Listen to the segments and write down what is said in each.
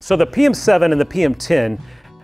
So the PM7 and the PM10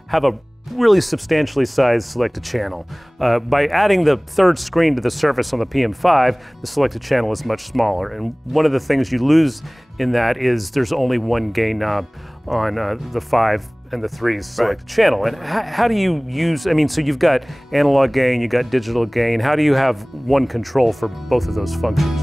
have a really substantially sized selected channel. Uh, by adding the third screen to the surface on the PM5, the selected channel is much smaller. And one of the things you lose in that is there's only one gain knob on uh, the 5 and the 3's selected right. channel. And how, how do you use, I mean, so you've got analog gain, you've got digital gain. How do you have one control for both of those functions?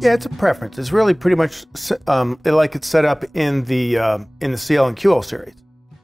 Yeah, it's a preference. It's really pretty much um, like it's set up in the uh, in the CL and QL series.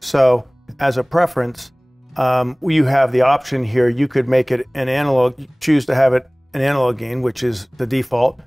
So as a preference, um, you have the option here. You could make it an analog, choose to have it an analog gain, which is the default.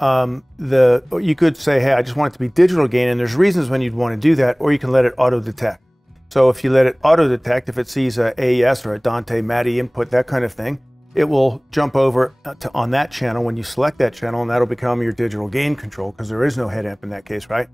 Um, the you could say, hey, I just want it to be digital gain, and there's reasons when you'd want to do that, or you can let it auto detect. So if you let it auto detect, if it sees a AES or a Dante MADI input, that kind of thing, it will jump over uh, to, on that channel when you select that channel, and that'll become your digital gain control because there is no head amp in that case, right?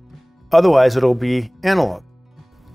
Otherwise, it'll be analog.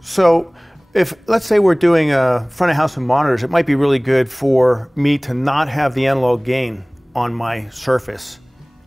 So if, let's say we're doing a front of house and monitors, it might be really good for me to not have the analog gain on my surface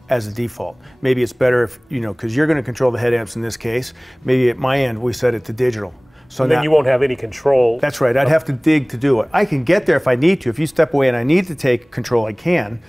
as a default. Maybe it's better if, you know, because you're going to control the head amps in this case. Maybe at my end, we set it to digital. So and then now, you won't have any control. That's right. I'd have to dig to do it. I can get there if I need to. If you step away and I need to take control, I can.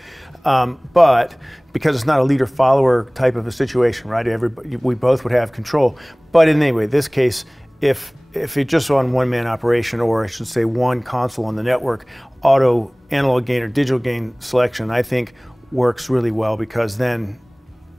Um, but because it's not a leader follower type of a situation, right? Everybody, we both would have control. But in anyway, this case, if if it's just on one man operation, or I should say one console on the network, auto analog gain or digital gain selection, I think works really well because then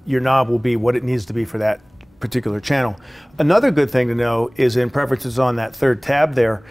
your knob will be what it needs to be for that particular channel. Another good thing to know is in preferences on that third tab there,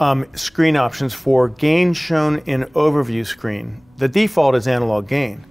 um, screen options for gain shown in overview screen. The default is analog gain,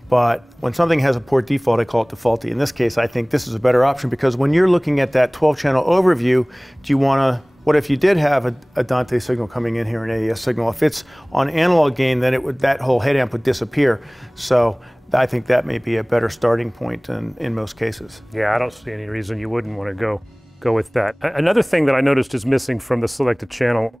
but when something has a port default, I call it defaulty. In this case, I think this is a better option because when you're looking at that 12 channel overview, do you want to what if you did have a, a, Dante signal coming in here, an AES signal? If it's on analog gain, then it would that whole head amp would disappear. So I think that may be a better starting point in, in most cases. Yeah, I don't see any reason you wouldn't want to go go with that. Another thing that I noticed is missing from the selected channel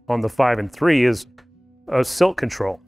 on the 5 and 3 is a silk control.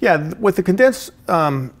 Yeah, with the condensed um,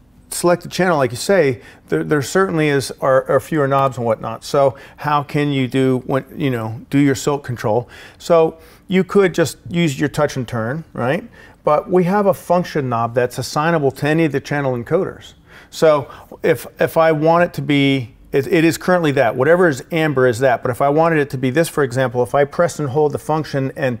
selected channel, like you say, there, there certainly is are, are, fewer knobs and whatnot. So how can you do when you know do your silk control? So you could just use your touch and turn, right? But we have a function knob that's assignable to any of the channel encoders. So if, if I want it to be, it, it is currently that. Whatever is amber is that. But if I wanted it to be this, for example, if I press and hold the function and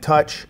touch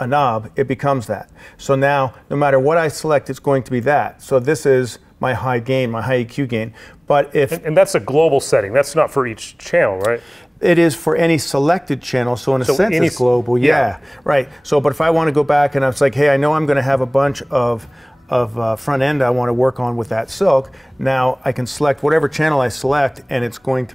a knob, it becomes that. So now, no matter what I select, it's going to be that. So this is my high gain, my high EQ gain. But if and, and that's a global setting. That's not for each channel, right? It is for any selected channel, so in a so sense, it's global. Yeah, yeah, right. So, but if I want to go back and I was like, hey, I know I'm going to have a bunch of of uh, front end I want to work on with that silk. Now I can select whatever channel I select and it's going to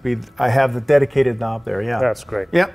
be, I have the dedicated knob there, yeah. That's great. Yep.